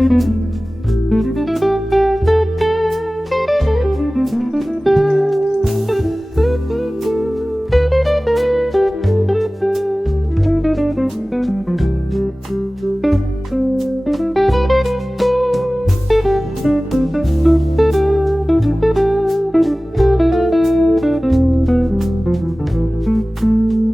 কি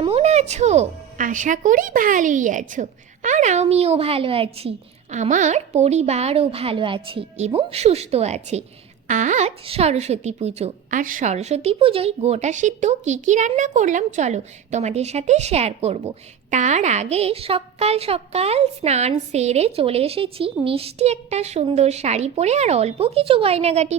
কেমন আছো? আশা করি ভালোই আছো। আর আমিও ভালো আছি। আমার পরিবারও ভালো আছে এবং সুস্থ আছে। আজ সরস্বতী পুজো। আর সরস্বতী পুজোয় গোটা সিদ্ধ কী কী রান্না করলাম চলো তোমাদের সাথে শেয়ার করব। তার আগে সকাল সকাল স্নান সেরে চলে এসেছি মিষ্টি একটা সুন্দর শাড়ি পরে আর অল্প কিছু গয়নাগাটি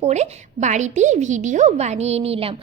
পরে বাড়িতেই ভিডিও বানিয়ে নিলাম।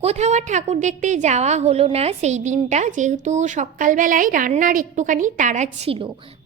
কোথাও আর ঠাকুর দেখতে যাওয়া হলো না সেই দিনটা, যেহেতু সকালবেলায় রান্নার একটুখানি তাড়া ছিল।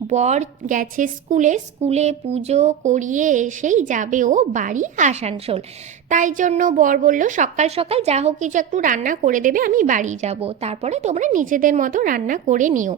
বর গেছে স্কুলে স্কুলে পুজো করিয়ে এসেই যাবে ও বাড়ি আসানসোল। তাই জন্য বর বলল, সকাল সকাল যা হোক কিছু একটু রান্না করে দেবে, আমি বাড়ি যাব। তারপরে তোমরা নিজেদের মতো রান্না করে নিও।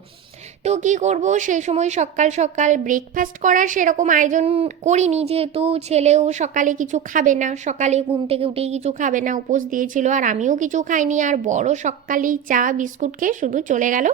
তো কি করব? সেই সময় সকাল সকাল ব্রেকফাস্ট করার সেরকম আয়োজন করিনি। যেহেতু ছেলেও সকালে কিছু খাবে না, সকালে ঘুম থেকে উঠেই কিছু খাবে না, উপোস দিয়েছিল, আর আমিও কিছু খাইনি। আর বড় সকালেই চা, বিস্কুট খেয়ে শুধু চলে গেল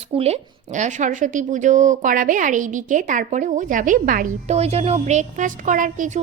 স্কুলে সরস্বতী পুজো করাবে, আর এইদিকে তারপরে ও যাবে বাড়ি। তো ওই জন্য ব্রেকফাস্ট করার কিছু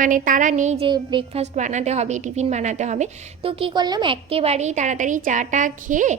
মানে তারা নেই যে ব্রেকফাস্ট বানাতে হবে টিফিন বানাতে হবে। তো কি করলাম? একেবারেই তাড়াতাড়ি চাটা খেয়ে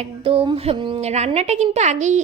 একদম রান্নাটা কিন্তু আগেই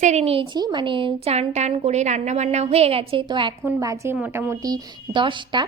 সেরে নিয়েছি। মানে চান টান করে রান্না বান্না হয়ে গেছে। তো এখন বাজে মোটামুটি দশটা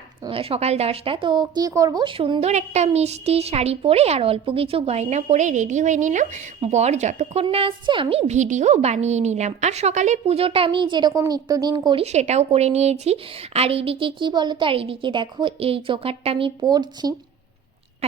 সকাল দশটা। তো কি করব? সুন্দর একটা মিষ্টি শাড়ি পরে আর অল্প কিছু গয়না পরে রেডি হয়ে নিলাম। বর যতক্ষণ না আসছে, আমি ভিডিও বানিয়ে নিলাম। আর সকালের পুজোটা আমি যেরকম নিত্যদিন করি, সেটাও করে নিয়েছি। আর এইদিকে কি বলো তো আর এইদিকে দেখো এই চোখারটা আমি পরছি।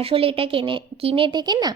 আসলে এটা কিনে কিনে থেকে না,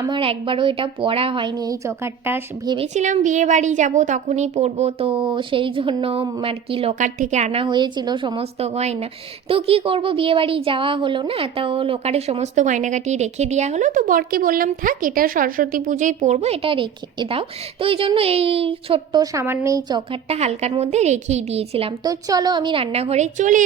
আমার একবারও এটা পরা হয়নি। এই চোখারটা ভেবেছিলাম বিয়ে বাড়ি যাব, তখনই পরবো তো সেই জন্য আর কি লোকার থেকে আনা হয়েছিল সমস্ত গয়না। তো কি করব? বিয়ে বাড়ি যাওয়া হলো না, তো লোকারে সমস্ত গয়নাগাটি রেখে দেওয়া হলো। তো বরকে বললাম, থাক, এটা সরস্বতী পুজোয় পরবো, এটা রেখে দাও। তো এই জন্য এই ছোট্ট সামান্য এই চোখারটা হালকার মধ্যে রেখেই দিয়েছিলাম। তো চলো আমি রান্নাঘরে চলে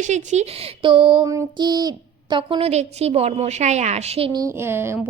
এসেছি। তো কি তখনও দেখছি বর্মশায় আসেনি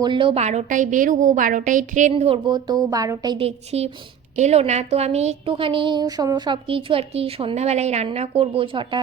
বলল বারোটায় বেরোবো, বারোটায় ট্রেন ধরবো, তো বারোটায় দেখছি এলো না। তো আমি একটুখানি সম সব কিছু আর কি সন্ধ্যাবেলায় রান্না করব, ছটা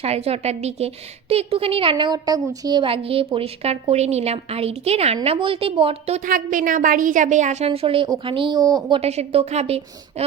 সাড়ে ছটার দিকে। তো একটুখানি রান্নাঘরটা গুছিয়ে বাগিয়ে পরিষ্কার করে নিলাম। আর এদিকে রান্না বলতে বর তো থাকবে না, বাড়ি যাবে আসানসোলে। ওখানেই ও গোটা সেদ্ধ খাবে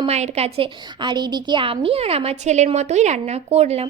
মায়ের কাছে। আর এদিকে আমি আর আমার ছেলের মতোই রান্না করলাম।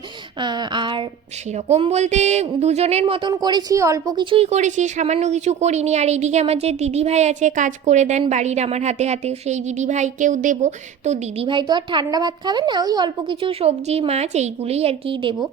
আর সেরকম বলতে দুজনের মতন করেছি, অল্প কিছুই করেছি, সামান্য কিছু করিনি। আর এইদিকে আমার যে দিদিভাই আছে, কাজ করে দেন বাড়ির আমার হাতে হাতে, সেই দিদিভাইকেও দেবো। তো দিদিভাই তো আর ঠান্ডা ভাত খাবে না, ওই অল্প কিছু সবজি, মাছ, এইগুলোই আর কি দেবো।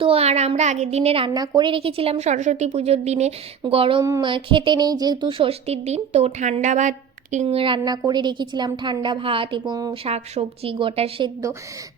তো আর আমরা আগের দিনে রান্না করে রেখেছিলাম সরস্বতী পুজোর দিনে। গরম খেতে নেই যেহেতু ষষ্ঠীর দিন, তো ঠান্ডা ভাত রান্না করে রেখেছিলাম, ঠান্ডা ভাত এবং শাক সবজি, গোটা সেদ্ধ।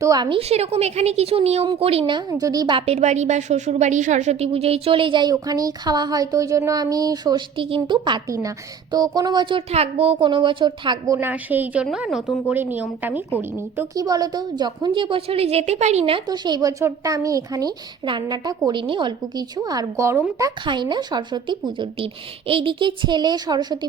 তো আমি সেরকম এখানে কিছু নিয়ম করি না। যদি বাপের বাড়ি বা শ্বশুর বাড়ি সরস্বতী পুজোয় চলে যাই, ওখানেই খাওয়া হয়, তো ওই জন্য আমি ষষ্ঠী কিন্তু পাতি না। তো কোনো বছর থাকব, কোনো বছর থাকব না, সেই জন্য নতুন করে নিয়মটা আমি করিনি। তো কি বলো তো যখন যে বছরে যেতে পারি না, তো সেই বছরটা আমি এখানেই রান্নাটা করিনি, অল্প কিছু। আর গরমটা খাই না সরস্বতী পুজোর দিন। এইদিকে ছেলে সরস্বতী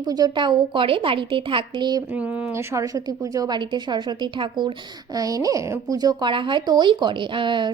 পুজোটা ও করে বাড়িতে। বাড়িতে থাকলে সরস্বতী পুজো, বাড়িতে সরস্বতী ঠাকুর এনে পুজো করা হয়, তো ওই করে।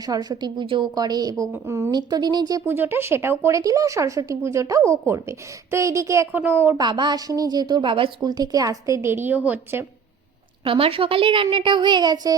সরস্বতী পুজো করে এবং নিত্যদিনের যে পুজোটা সেটাও করে দিল আর সরস্বতী পুজোটাও ও করবে। তো এইদিকে এখনও ওর বাবা আসেনি, যেহেতু ওর বাবা স্কুল থেকে আসতে দেরিও হচ্ছে। আমার সকালে রান্নাটা হয়ে গেছে।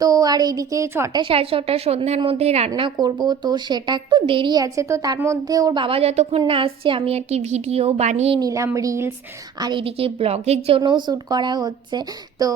তো আর এইদিকে ছটা সাড়ে ছটা সন্ধ্যার মধ্যে রান্না করব। তো সেটা একটু দেরি আছে। তো তার মধ্যে ওর বাবা যতক্ষণ না আসছে, আমি আর কি ভিডিও বানিয়ে নিলাম রিলস আর এদিকে ব্লগের জন্যও শ্যুট করা হচ্ছে। তো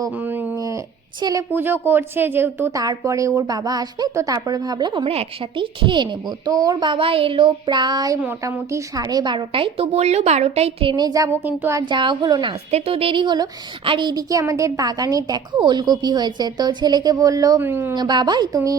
ছেলে পুজো করছে যেহেতু তারপরে ওর বাবা আসবে তো তারপরে ভাবলাম আমরা একসাথেই খেয়ে নেব। তো ওর বাবা এলো প্রায় মোটামুটি সাড়ে বারোটায় তো বলল বারোটায় ট্রেনে যাব কিন্তু আর যাওয়া হলো না আসতে তো দেরি হলো। আর এইদিকে আমাদের বাগানে দেখো ওলকপি হয়েছে তো ছেলেকে বলল "উম, বাবাই তুমি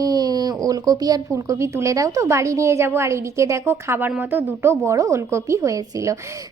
ওলকপি আর ফুলকপি তুলে দাও তো বাড়ি নিয়ে যাব। আর এইদিকে দেখো খাবার মতো দুটো বড় ওলকপি হয়েছিল।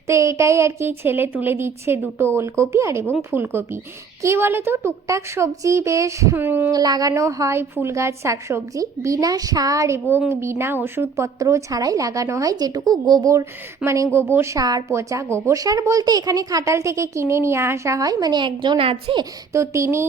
তো এটাই আর কি ছেলে তুলে দিচ্ছে দুটো ওলকপি আর এবং ফুলকপি। কী বলো তো টুকটাক সবজি বেশ লাগানো হয় ফুল গাছ শাক সবজি বিনা সার এবং বিনা ওষুধপত্র ছাড়াই লাগানো হয়, যেটুকু গোবর মানে গোবর সার, পচা গোবর সার বলতে এখানে খাটাল থেকে কিনে নিয়ে আসা হয়। মানে একজন আছে, তো তিনি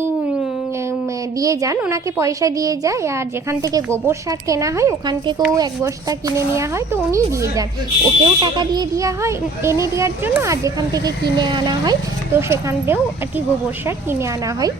দিয়ে যান, ওনাকে পয়সা দিয়ে যায়, আর যেখান থেকে গোবর সার কেনা হয়, ওখান থেকেও এক বস্তা কিনে নেওয়া হয়, তো উনিই দিয়ে যান। ওকেও টাকা দিয়ে দেওয়া হয়, এনে দেওয়ার জন্য, আর যেখান থেকে কিনে আনা হয়, তো সেখান থেকেও আর কি গোবর সার কিনে আনা হয়।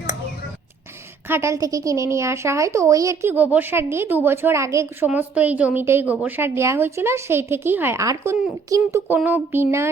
খাটাল থেকে কিনে নিয়ে আসা হয়। তো ওই আর কি গোবর সার দিয়ে দু বছর আগে সমস্ত এই জমিতেই গোবর সার দেওয়া হয়েছিল আর সেই থেকেই হয়। আর কোন, কিন্তু কোনো বিনা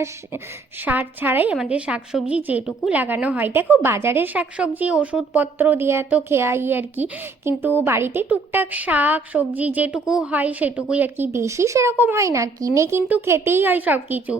সার ছাড়াই আমাদের শাকসবজি যেটুকু লাগানো হয়। দেখো বাজারে শাকসবজি, ওষুধপত্র দেওয়া তো খেয়াই আর কি। কিন্তু বাড়িতে টুকটাক শাক, সবজি যেটুকু হয় সেটুকুই আর কি। বেশি সেরকম হয় না। কিনে কিন্তু খেতেই হয় সব কিছু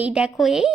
এই দেখো এই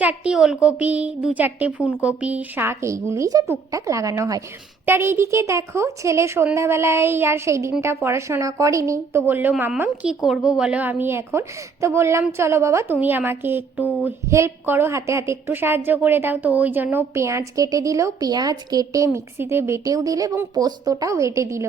চারটি ওলকপি, দু চারটে ফুলকপি, শাক, এইগুলোই যে টুকটাক লাগানো হয়। তার এইদিকে দেখো, ছেলে সন্ধ্যাবেলায় আর সেই দিনটা পড়াশোনা করেনি। তো বলল, মাম্মাম, কি করব বলো আমি এখন? তো বললাম, চলো বাবা, তুমি আমাকে একটু হেল্প করো, হাতে হাতে একটু সাহায্য করে দাও। তো ওই জন্য পেঁয়াজ কেটে দিল। পেঁয়াজ কেটে মিক্সিতে বেটেও দিল এবং পোস্তটাও বেটে দিল।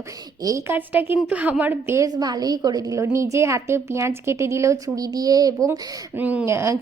এই কাজটা কিন্তু আমার বেশ ভালোই করে দিল। নিজে হাতে পেঁয়াজ কেটে দিল, ছুরি দিয়ে এবং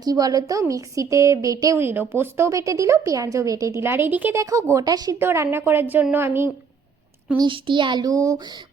কি বলো তো মিক্সিতে বেটেও দিল, পোস্তও বেটে দিল, পেঁয়াজও বেটে দিল। আর এদিকে দেখো গোটা সিদ্ধ রান্না করার জন্য আমি মিষ্টি আলু,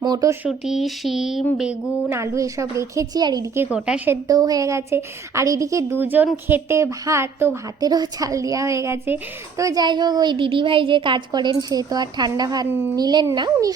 মটরশুঁটি, শিম, বেগুন, আলু এসব রেখেছি, আর এদিকে গোটা সেদ্ধও হয়ে গেছে। আর এদিকে দুজন খেতে ভাত, তো ভাতেরও চাল দেওয়া হয়ে গেছে। তো যাই হোক, ওই দিদিভাই যে কাজ করেন, সে তো আর ঠান্ডা ভাত নিলেন না। উনি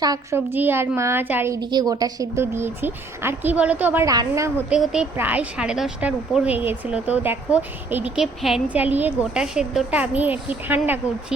শাক সবজি আর মাছ আর এদিকে গোটা সেদ্ধ দিয়েছি। আর কি বলো তো আবার রান্না হতে হতে প্রায় সাড়ে দশটার উপর হয়ে গেছিল। তো দেখো এইদিকে ফ্যান চালিয়ে গোটা সেদ্ধটা আমি আর কি ঠান্ডা করছি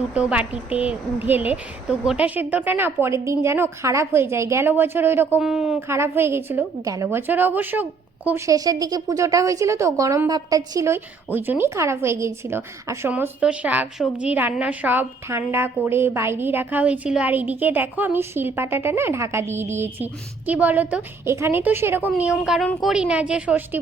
দুটো বাটিতে ঢেলে। তো গোটা সেদ্ধটা না পরের দিন যেন খারাপ হয়ে যায়। গেল বছর ওই রকম খারাপ হয়ে গেছিল। গেল বছর অবশ্য খুব শেষের দিকে পুজোটা হয়েছিল তো গরম ভাবটা ছিলই, ওই জন্যই খারাপ হয়ে গিয়েছিল। আর সমস্ত শাক, সবজি, রান্না সব ঠান্ডা করে বাইরেই রাখা হয়েছিল। আর এদিকে দেখো আমি শিলপাটাটা না ঢাকা দিয়ে দিয়েছি। কি বলো তো এখানে তো সেরকম নিয়ম কারণ করি না যে ষষ্ঠী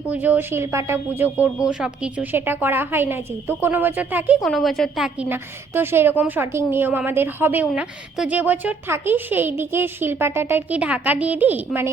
পুজো, শিলপাটা পুজো করব সব কিছু সেটা করা হয় না। যেহেতু কোনো বছর থাকি, কোনো বছর থাকি না। তো সেই রকম সঠিক নিয়ম আমাদের হবেও না। তো যে বছর থাকি সেই দিকে শিলপাটাটা কি ঢাকা দিয়ে দিই? মানে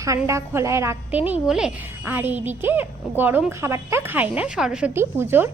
ঠান্ডা খোলায় রাখতে নেই বলে? আর এইদিকে গরম খাবারটা খাই না সরস্বতী পুজোর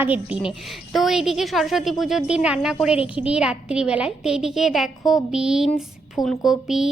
আগের দিনে। তো এইদিকে সরস্বতী পুজোর দিন রান্না করে রেখে দিই রাত্রিবেলায়। তো এইদিকে দেখো বিনস ফুলকপি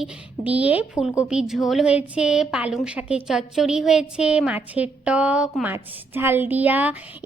দিয়ে ফুলকপির ঝোল হয়েছে, পালং শাকের চচ্চড়ি হয়েছে, মাছের টক, মাছ ঝাল দিয়া,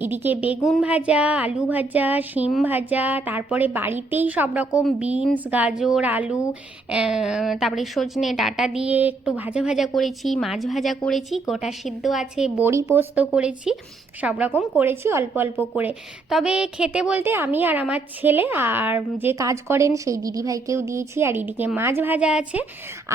এদিকে বেগুন ভাজা, আলু ভাজা, শিম ভাজা, তারপরে বাড়িতেই সব রকম বিনস, গাজর, আলু তারপরে সজনে ডাটা দিয়ে একটু ভাজা ভাজা করেছি, মাছ ভাজা করেছি, গোটা সিদ্ধ আছে, বড়ি পোস্ত করেছি, সব রকম করেছি অল্প অল্প করে। তবে খেতে বলতে আমি আর আমার ছেলে আর যে কাজ করেন সেই দিদিভাইকেও দিয়েছি, আর এদিকে মাছ ভাজা আছে।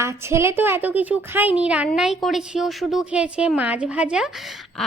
আর ছেলে তো এত কিছু খায়নি, রান্নাই করেছি, ও শুধু খেয়েছে মাছ ভাজা।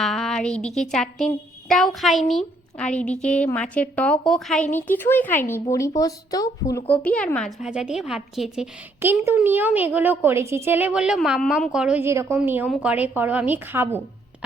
আর এইদিকে চাটনিটাও খায়নি, আর এদিকে মাছের টকও খায়নি, কিছুই খায়নি। বড়ি পোস্ত, ফুলকপি আর মাছ ভাজা দিয়ে ভাত খেয়েছে। কিন্তু নিয়ম এগুলো করেছি। ছেলে বলল মাম্মাম করো, যেরকম নিয়ম করে, করো, আমি খাব।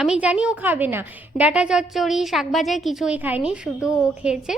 আমি জানি ও খাবে না। ডাটা চচ্চড়ি, শাক ভাজা কিছুই খায়নি, শুধু ও খেয়েছে।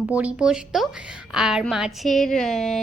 বড়ি পোস্ত আর মাছের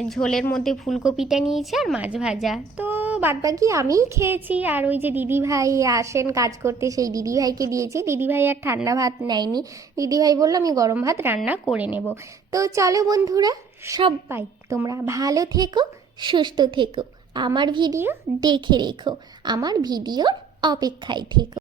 ঝোলের মধ্যে ফুলকপিটা নিয়েছে আর মাছ ভাজা। তো বাদবাকি আমিই খেয়েছি আর ওই যে দিদিভাই আসেন কাজ করতে, সেই দিদিভাইকে দিয়েছি। দিদিভাই আর ঠান্ডা ভাত নেয়নি। দিদিভাই বলল, আমি গরম ভাত রান্না করে নেব। তো চলো বন্ধুরা, সবাই তোমরা ভালো থেকো, সুস্থ থেকো। আমার ভিডিও দেখে রেখো। আমার ভিডিওর অপেক্ষায় থেকো।